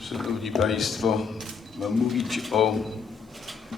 Szanowni Państwo, mam mówić o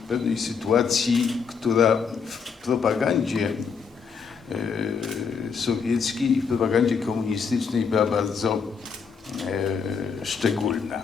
pewnej sytuacji, która w propagandzie e, sowieckiej i w propagandzie komunistycznej była bardzo e, szczególna.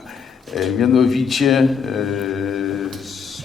E, Mianowicie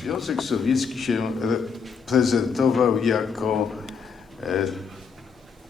Związek Sowiecki się re- prezentował jako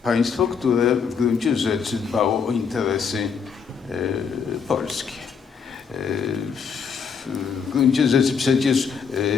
państwo, które w gruncie rzeczy dbało o interesy polskie. W gruncie rzeczy przecież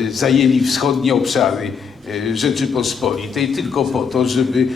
e, zajęli wschodnie obszary e, Rzeczypospolitej tylko po to, żeby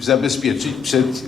e, zabezpieczyć przed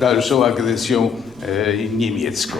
dalszą agresją niemiecką.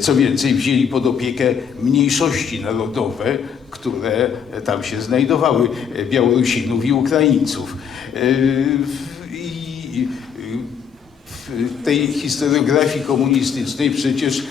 Co więcej, wzięli pod opiekę mniejszości narodowe, które tam się znajdowały, Białorusinów i Ukraińców. I w tej historiografii komunistycznej przecież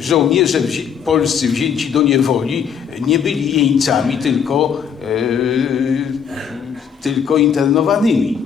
żołnierze wzi- polscy wzięci do niewoli nie byli jeńcami, tylko, e, tylko internowanymi.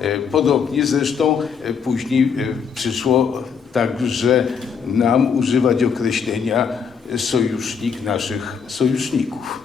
E, Podobnie zresztą e, później e, przyszło także nam używać określenia sojusznik naszych sojuszników,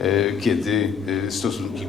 e, kiedy e, stosunki e,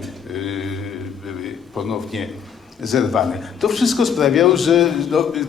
były ponownie zerwane. To wszystko sprawiało, że no, t- y,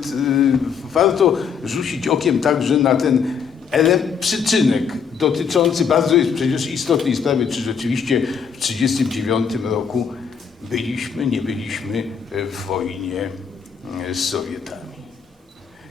warto rzucić okiem także na ten ele- przyczynek dotyczący bardzo jest przecież istotnej sprawy, czy rzeczywiście w 1939 roku byliśmy, nie byliśmy w wojnie e, z Sowietami.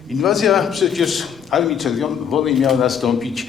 Inwazja przecież Armii Czerwonej miała nastąpić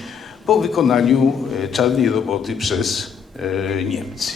po wykonaniu czarnej roboty przez Niemcy.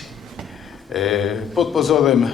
Pod pozorem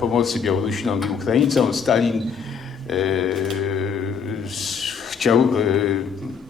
pomocy Białorusinom i Ukraińcom Stalin e, chciał e,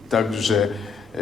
także e,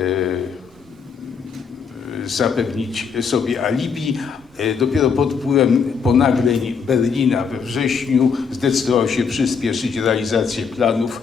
zapewnić sobie alibi. E, Dopiero pod wpływem ponagleń Berlina we wrześniu zdecydował się przyspieszyć realizację planów,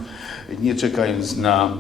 nie czekając na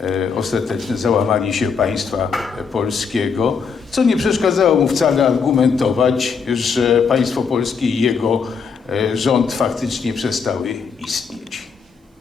e, ostateczne załamanie się państwa polskiego, co nie przeszkadzało mu wcale argumentować, że państwo polskie i jego e, rząd faktycznie przestały istnieć.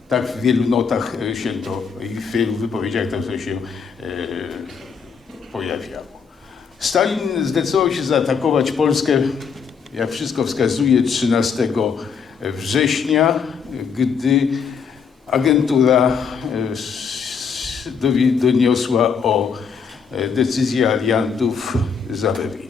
Tak w wielu notach e, się to i w wielu wypowiedziach to się e, pojawiało. Stalin zdecydował się zaatakować Polskę, jak wszystko wskazuje, 13 września, gdy agentura doniosła o e, decyzji aliantów z Abbeville.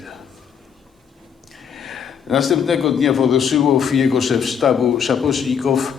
Następnego dnia Woroszyłow i jego szef sztabu Szaposznikow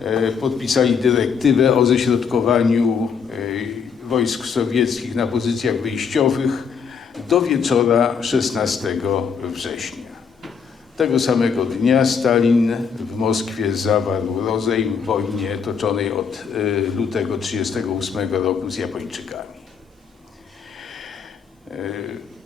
e, podpisali dyrektywę o ześrodkowaniu e, wojsk sowieckich na pozycjach wyjściowych do wieczora 16 września. Tego samego dnia Stalin w Moskwie zawarł rozejm w wojnie toczonej od lutego 1938 roku z Japończykami. E,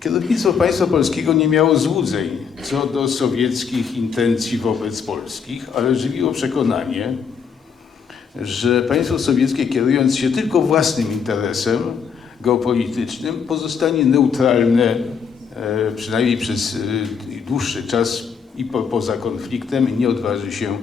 Kierownictwo państwa polskiego nie miało złudzeń co do sowieckich intencji wobec polskich, ale żywiło przekonanie, że państwo sowieckie kierując się tylko własnym interesem geopolitycznym pozostanie neutralne e, przynajmniej przez e, dłuższy czas i po, poza konfliktem nie odważy się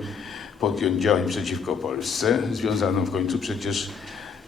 podjąć działań przeciwko Polsce, związaną w końcu przecież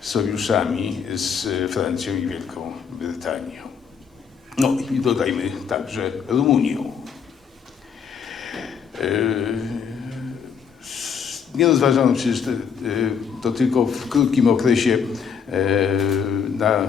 sojuszami z e, Francją i Wielką Brytanią. No i dodajmy także Rumunią. S- Nie rozważano przecież yy, to tylko w krótkim okresie yy, na,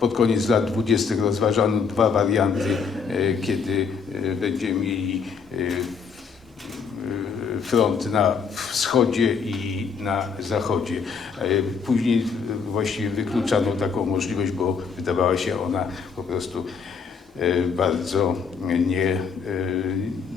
pod koniec lat 20. rozważano dwa warianty, kiedy będziemy mieli front na wschodzie i na zachodzie. E, Później właściwie wykluczano taką możliwość, bo wydawała się ona po prostu e, bardzo nie, e,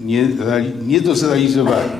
nie, nie do zrealizowania.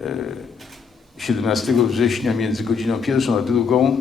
E, 17 września między godziną pierwszą a drugą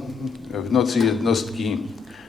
w nocy jednostki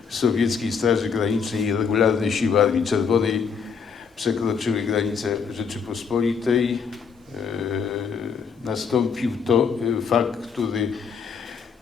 sowieckiej Straży Granicznej i regularne siły Armii Czerwonej przekroczyły granice Rzeczypospolitej. E, Nastąpił to e, fakt, który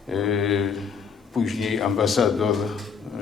e, później ambasador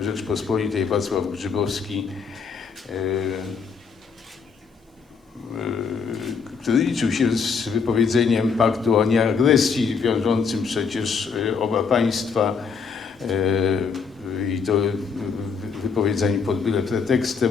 Rzeczypospolitej Wacław Grzybowski który liczył się z wypowiedzeniem paktu o nieagresji, wiążącym przecież oba państwa i to wy- wypowiedzenie pod byle pretekstem,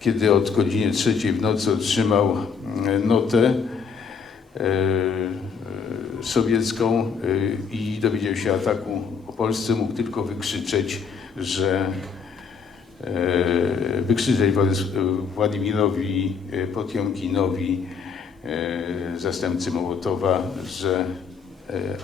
kiedy od godziny trzeciej w nocy otrzymał e, notę e, e, sowiecką i dowiedział się ataku o Polsce, mógł tylko wykrzyczeć, że wykrzyczeć Władimirowi Potiomkinowi, zastępcy Mołotowa, że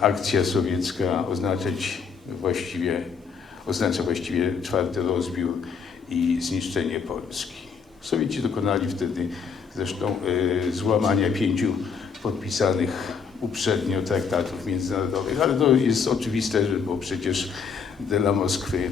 akcja sowiecka oznaczać właściwie, oznacza właściwie czwarty rozbiór i zniszczenie Polski. Sowieci dokonali wtedy zresztą e, złamania pięciu podpisanych uprzednio traktatów międzynarodowych, ale to jest oczywiste, że bo przecież dla Moskwy e,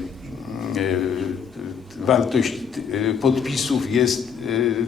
wartość e, podpisów jest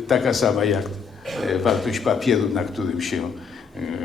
taka sama jak wartość papieru, na którym się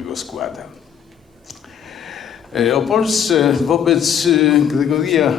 go składa. O Polsce wobec Gregoria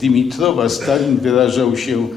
Dimitrowa Stalin wyrażał się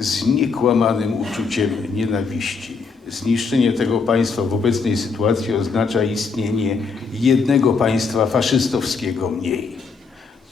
z niekłamanym uczuciem nienawiści. Zniszczenie tego państwa w obecnej sytuacji oznacza istnienie jednego państwa faszystowskiego mniej.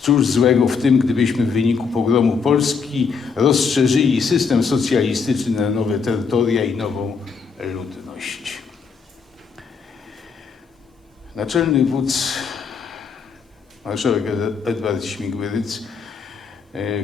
Cóż złego w tym, gdybyśmy w wyniku pogromu Polski rozszerzyli system socjalistyczny na nowe terytoria i nową ludność. Naczelny wódz, marszałek Ed- Edward Śmigłyryc,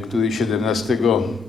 który 17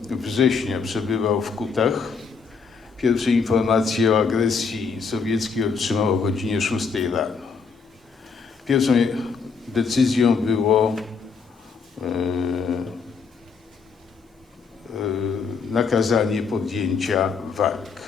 września przebywał w Kutach, pierwsze informacje o agresji sowieckiej otrzymał o godzinie 6 rano. Pierwszą decyzją było e, e, nakazanie podjęcia walk.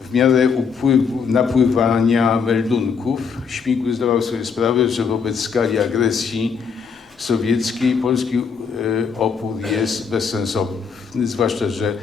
W miarę upływu, napływania meldunków Śmigły zdawał sobie sprawę, że wobec skali agresji sowieckiej polski e, opór jest bezsensowny, zwłaszcza, że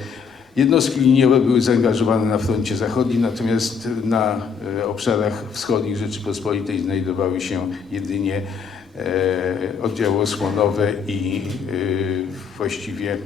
jednostki liniowe były zaangażowane na froncie zachodnim, natomiast na e, obszarach wschodnich Rzeczypospolitej znajdowały się jedynie e, oddziały osłonowe i e, właściwie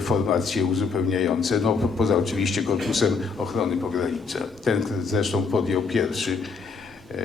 formacje uzupełniające, no po- poza oczywiście Korpusem Ochrony Pogranicza. Ten zresztą podjął pierwszy e,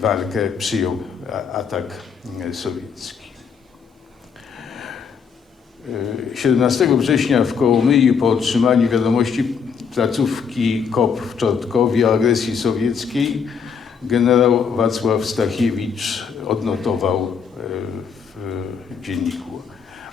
walkę, przyjął atak sowiecki. E, 17 września w Kołomyi po otrzymaniu wiadomości placówki KOP w Czortkowie o agresji sowieckiej generał Wacław Stachiewicz odnotował e, w dzienniku.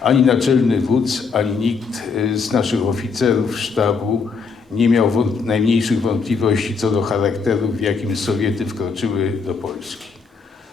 Ani naczelny wódz, ani nikt e, z naszych oficerów sztabu nie miał wąt- najmniejszych wątpliwości co do charakteru, w jakim Sowiety wkroczyły do Polski.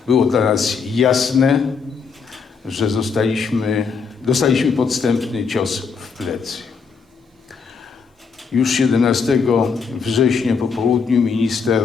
Było dla nas jasne, że zostaliśmy, dostaliśmy podstępny cios w plecy. Już 17 września po południu minister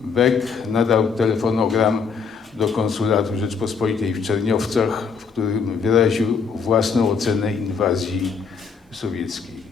Beck nadał telefonogram do konsulatu Rzeczpospolitej w Czerniowcach, w którym wyraził własną ocenę inwazji sowieckiej.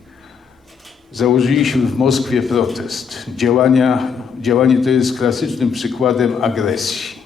Założyliśmy w Moskwie protest. Działania, działanie to jest klasycznym przykładem agresji.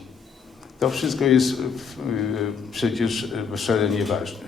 To wszystko jest y, przecież szalenie ważne.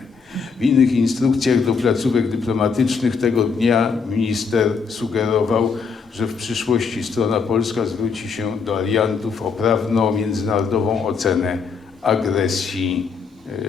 W innych instrukcjach do placówek dyplomatycznych tego dnia minister sugerował, że w przyszłości strona polska zwróci się do aliantów o prawną międzynarodową ocenę agresji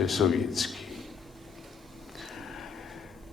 y, sowieckiej.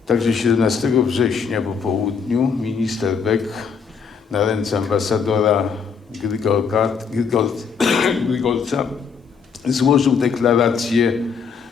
Także 17 września po południu minister Beck na ręce ambasadora Grygolka, Grygol, Grygolca złożył deklarację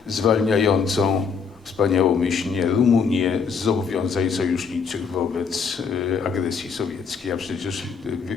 zwalniającą wspaniałomyślnie Rumunię z zobowiązań sojuszniczych wobec e, agresji sowieckiej, a przecież wi-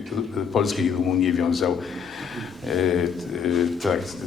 Polskę i Rumunię wiązał e, trakt,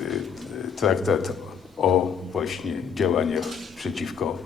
traktat o właśnie działaniach przeciwko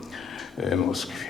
Moskwie.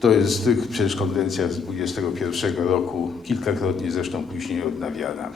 To jest przecież konwencja z 21 roku, kilkakrotnie zresztą później odnawiana.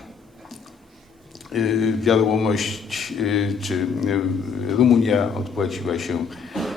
Y, Wiarołomość y, czy y, Rumunia odpłaciła się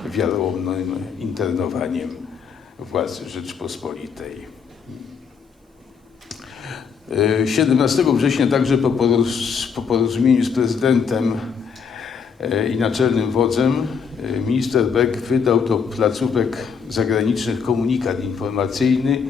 wiarołomnym internowaniem władz Rzeczpospolitej. Y, 17 września także po, poroz, po porozumieniu z prezydentem i naczelnym wodzem, minister Beck wydał do placówek zagranicznych komunikat informacyjny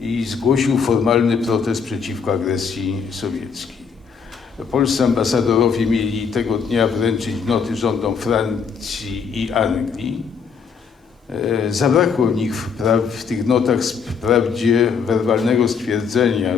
i zgłosił formalny protest przeciwko agresji sowieckiej. Polscy ambasadorowie mieli tego dnia wręczyć noty rządom Francji i Anglii. E, Zabrakło w nich w tych notach wprawdzie werbalnego stwierdzenia,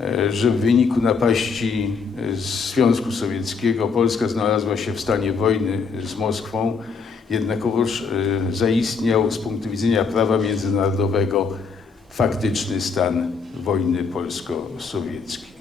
e, że w wyniku napaści e, Związku Sowieckiego Polska znalazła się w stanie wojny z Moskwą, jednakowoż zaistniał z punktu widzenia prawa międzynarodowego faktyczny stan wojny polsko-sowieckiej.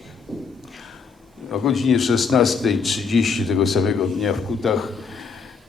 O godzinie 16.30 tego samego dnia w Kutach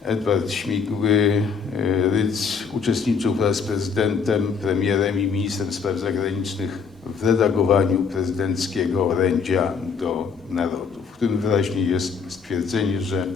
Edward Śmigły e, Rydz uczestniczył wraz z prezydentem, premierem i ministrem spraw zagranicznych w redagowaniu prezydenckiego orędzia do narodu, w którym wyraźnie jest stwierdzenie, że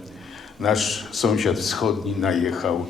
nasz sąsiad wschodni najechał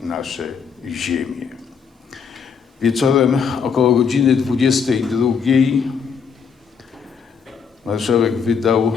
nasze ziemie. Wieczorem około godziny 22 marszałek wydał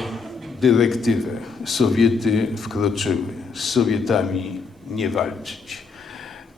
dyrektywę. Sowiety wkroczyły. Z Sowietami nie walczyć.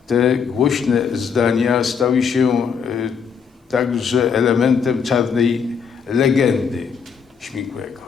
Te głośne zdania stały się e, także elementem czarnej legendy Śmigłego.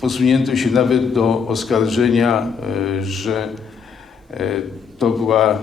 Posunięto się nawet do oskarżenia, e, że e, to była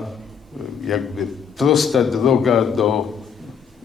jakby prosta droga do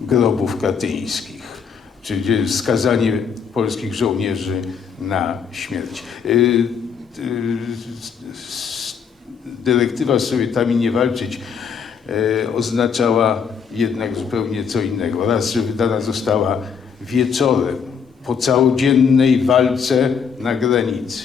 grobów katyńskich, czyli skazanie polskich żołnierzy na śmierć. Y, y, Dyrektywa z Sowietami nie walczyć y, oznaczała jednak zupełnie co innego. Raz, że wydana została wieczorem po całodziennej walce na granicy.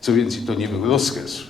Co więcej, to nie był rozkaz.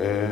E,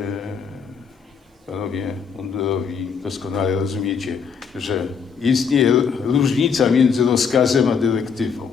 Panowie mundurowi doskonale rozumiecie, że istnieje różnica między rozkazem a dyrektywą.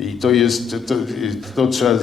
I to jest, to, to trzeba y,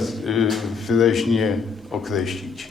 wyraźnie określić.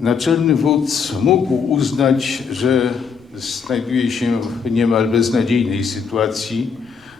Naczelny wódz mógł uznać, że znajduje się w niemal beznadziejnej sytuacji,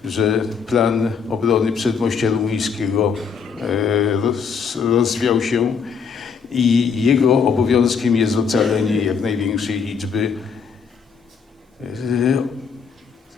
że plan obrony przedmościa rumuńskiego e, roz, rozwiał się i jego obowiązkiem jest ocalenie jak największej liczby e,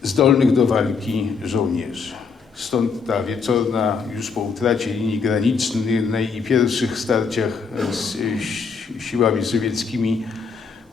zdolnych do walki żołnierzy. Stąd ta wieczorna, już po utracie linii granicznej i pierwszych starciach z si- siłami sowieckimi,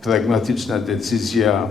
pragmatyczna decyzja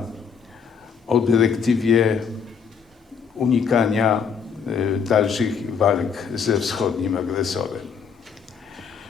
o dyrektywie unikania e, dalszych walk ze wschodnim agresorem.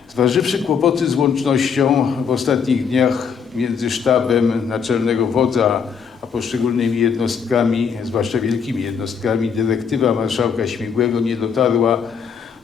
Zważywszy kłopoty z łącznością w ostatnich dniach między sztabem naczelnego wodza a poszczególnymi jednostkami, zwłaszcza wielkimi jednostkami, dyrektywa marszałka Śmigłego nie dotarła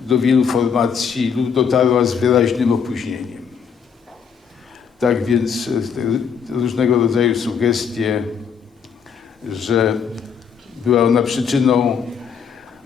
do wielu formacji lub dotarła z wyraźnym opóźnieniem. Tak więc e, różnego rodzaju sugestie, że była ona przyczyną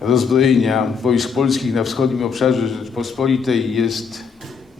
rozbrojenia wojsk polskich na wschodnim obszarze Rzeczpospolitej jest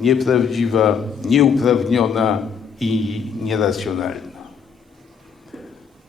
nieprawdziwa, nieuprawniona i nieracjonalna.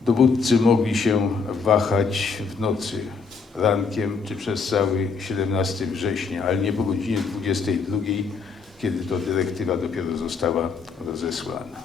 Dowódcy mogli się wahać w nocy, rankiem czy przez cały 17 września, ale nie po godzinie 22, kiedy to dyrektywa dopiero została rozesłana.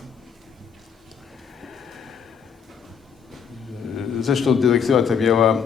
Zresztą dyrektywa ta miała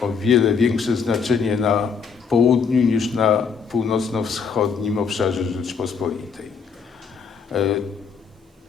o wiele większe znaczenie na południu niż na północno-wschodnim obszarze Rzeczpospolitej.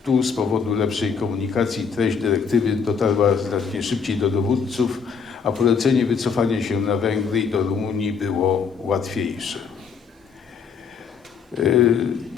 Tu z powodu lepszej komunikacji treść dyrektywy dotarła znacznie szybciej do dowódców, a polecenie wycofania się na Węgry i do Rumunii było łatwiejsze. E,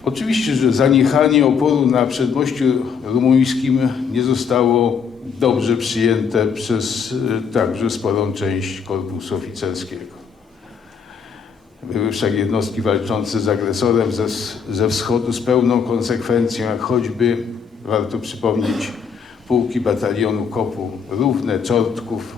Oczywiście, że zaniechanie oporu na przedmościu rumuńskim nie zostało dobrze przyjęte przez e, także sporą część korpusu oficerskiego. Były wszak jednostki walczące z agresorem ze, ze wschodu z pełną konsekwencją, jak choćby, warto przypomnieć, pułki batalionu Kopu Równe, Czortków,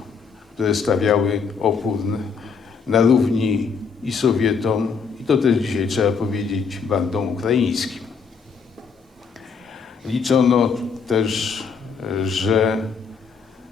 które stawiały opór na równi i Sowietom, i to też dzisiaj trzeba powiedzieć, bandom ukraińskim. Liczono też, że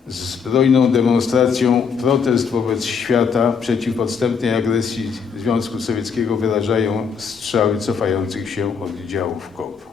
zbrojną demonstracją protest wobec świata przeciw podstępnej agresji Związku Sowieckiego wyrażają strzały cofających się oddziałów KOP.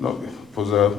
No, poza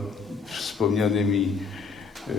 wspomnianymi e,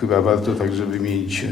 chyba warto także wymienić e,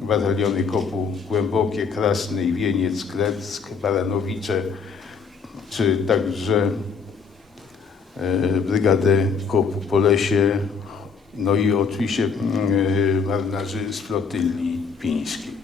bataliony KOP-u Głębokie, Krasny, Wieniec, Kleck, Baranowicze, czy także e, Brygadę KOP-u Polesie, no i oczywiście mm, e, marynarzy z flotyli pińskiej.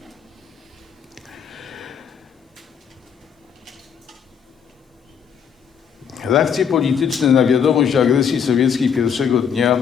Reakcje polityczne na wiadomość agresji sowieckiej pierwszego dnia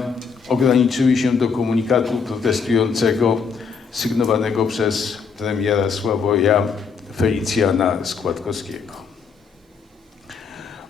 ograniczyły się do komunikatu protestującego sygnowanego przez premiera Sławoja Felicjana Składkowskiego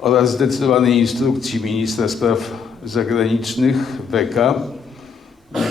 oraz zdecydowanej instrukcji ministra spraw zagranicznych Beka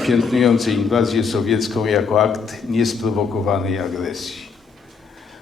piętnującej inwazję sowiecką jako akt niesprowokowanej agresji.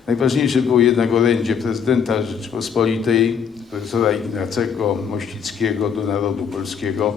Najważniejsze było jednak orędzie prezydenta Rzeczypospolitej, profesora Ignacego Mościckiego do narodu polskiego,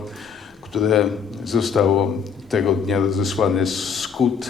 które zostało tego dnia rozesłane z Skut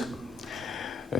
e,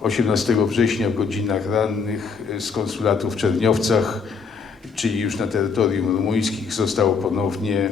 18 września w godzinach rannych z konsulatu w Czerniowcach, czyli już na terytorium rumuńskich, zostało ponownie e,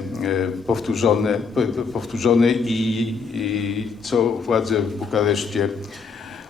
powtórzone, po- powtórzone i, i co władze w Bukareszcie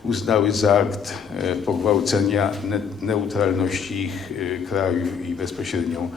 uznały za akt e, pogwałcenia ne- neutralności ich e, kraju i bezpośrednią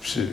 przy,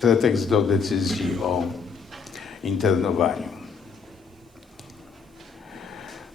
pretekst do decyzji o internowaniu.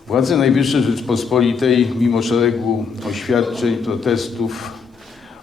Władze Najwyższe Rzeczpospolitej, mimo szeregu oświadczeń, protestów,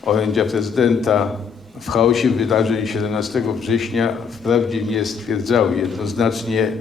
orędzia prezydenta, w chaosie wydarzeń 17 września wprawdzie nie stwierdzały jednoznacznie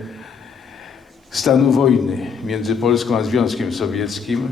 stanu wojny między Polską a Związkiem Sowieckim,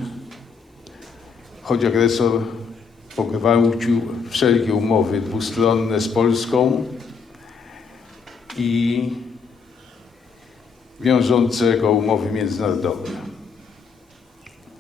choć agresor pogwałcił wszelkie umowy dwustronne z Polską i wiążące go umowy międzynarodowe.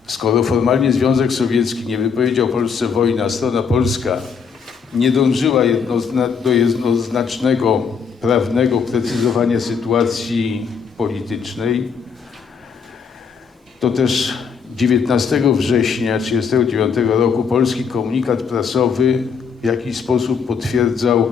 Skoro formalnie Związek Sowiecki nie wypowiedział Polsce wojny, a strona polska nie dążyła jednozna do jednoznacznego prawnego precyzowania sytuacji politycznej, to też 19 września 1939 roku polski komunikat prasowy w jakiś sposób potwierdzał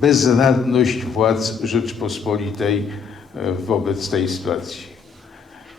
bezradność władz Rzeczpospolitej wobec tej sytuacji.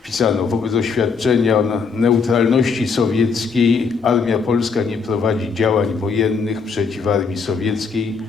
Pisano, wobec oświadczenia o neutralności sowieckiej armia polska nie prowadzi działań wojennych przeciw armii sowieckiej,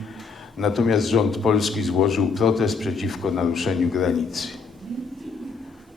natomiast rząd polski złożył protest przeciwko naruszeniu granicy.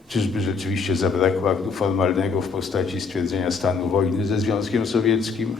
Czyżby rzeczywiście zabrakło aktu formalnego w postaci stwierdzenia stanu wojny ze Związkiem Sowieckim?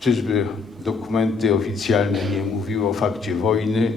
Czyżby dokumenty oficjalne nie mówiły o fakcie wojny?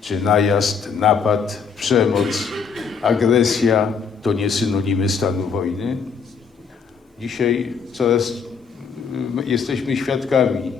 Czy najazd, napad, przemoc, agresja to nie synonimy stanu wojny? Dzisiaj coraz y, jesteśmy świadkami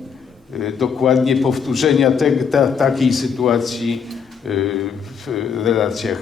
y, dokładnie powtórzenia te, ta, takiej sytuacji y, w relacjach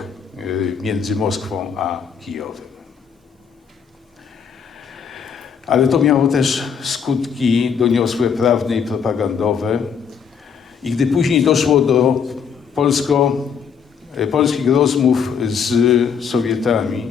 między Moskwą a Kijowem. Ale to miało też skutki doniosłe prawne i propagandowe. I gdy później doszło do polsko, e, polskich rozmów z Sowietami,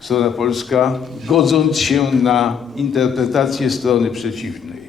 strona polska, godząc się na interpretację strony przeciwnej,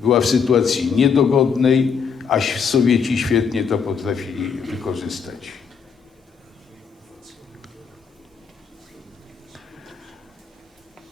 była w sytuacji niedogodnej, a Sowieci świetnie to potrafili wykorzystać.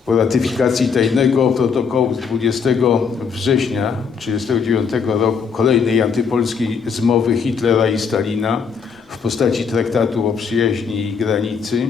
Po ratyfikacji tajnego protokołu z 20 września 1939 roku kolejnej antypolskiej zmowy Hitlera i Stalina w postaci traktatu o przyjaźni i granicy,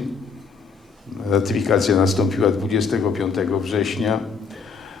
ratyfikacja nastąpiła 25 września,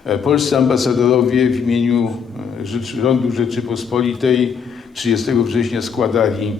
e, polscy ambasadorowie w imieniu e, rządu Rzeczypospolitej 30 września składali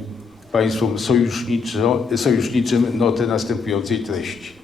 państwom sojuszniczo- sojuszniczym notę następującej treści.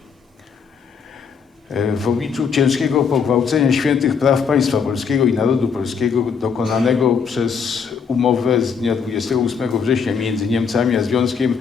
E, W obliczu ciężkiego pogwałcenia świętych praw państwa polskiego i narodu polskiego dokonanego przez umowę z dnia 28 września między Niemcami a Związkiem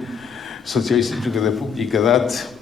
Socjalistycznych Republik Rad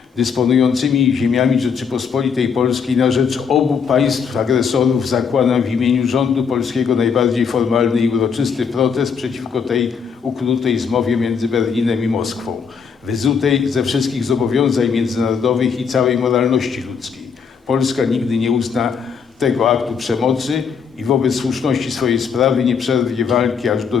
dysponującymi ziemiami Rzeczypospolitej Polskiej na rzecz obu państw agresorów zakładam w imieniu rządu polskiego najbardziej formalny i uroczysty protest przeciwko tej ukrutej zmowie między Berlinem i Moskwą, wyzutej ze wszystkich zobowiązań międzynarodowych i całej moralności ludzkiej. Polska nigdy nie uzna tego aktu przemocy i wobec słuszności swojej sprawy nie przerwie walki aż do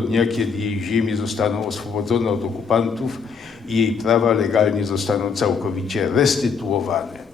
dnia, kiedy jej ziemie zostaną oswobodzone od okupantów i jej prawa legalnie zostaną całkowicie restytuowane.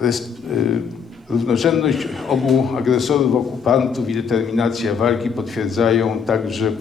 Rest, y, równorzędność obu agresorów, okupantów i determinacja walki potwierdzają także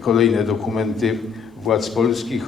kolejne dokumenty władz polskich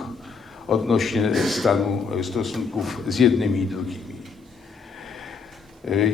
odnośnie stanu stosunków z jednymi i drugimi.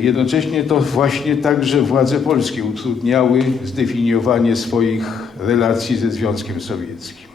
Jednocześnie to właśnie także władze polskie utrudniały zdefiniowanie swoich relacji ze Związkiem Sowieckim.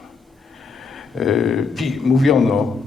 Pi- Mówiono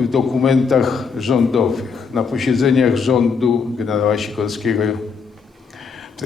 w dokumentach rządowych, na posiedzeniach rządu generała Sikorskiego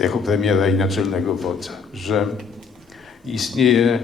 jako premiera i naczelnego wodza, że istnieje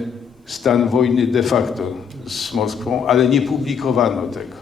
stan wojny de facto z Moskwą, ale nie publikowano tego.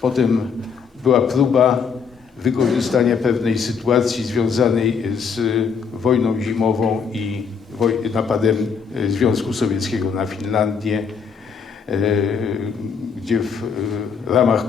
Potem była próba wykorzystania pewnej sytuacji związanej z wojną zimową i napadem e, Związku Sowieckiego na Finlandię, e, gdzie w e, ramach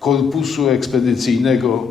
korpusu ekspedycyjnego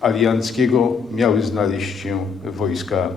alianckiego miały znaleźć się wojska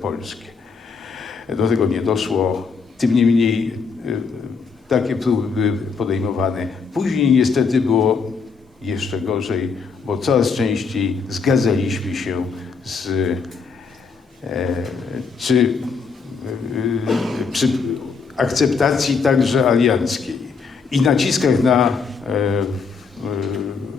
polskie. Do tego nie doszło. Tym niemniej e, takie próby były podejmowane. Później niestety było jeszcze gorzej, bo coraz częściej zgadzaliśmy się z e, czy e, przy akceptacji także alianckiej i naciskach na e, e,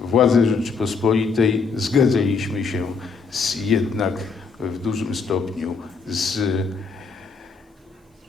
władze Rzeczypospolitej zgadzaliśmy się z, jednak w dużym stopniu z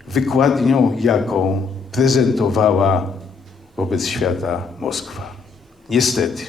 wykładnią, jaką prezentowała wobec świata Moskwa. Niestety.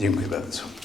Dziękuję bardzo.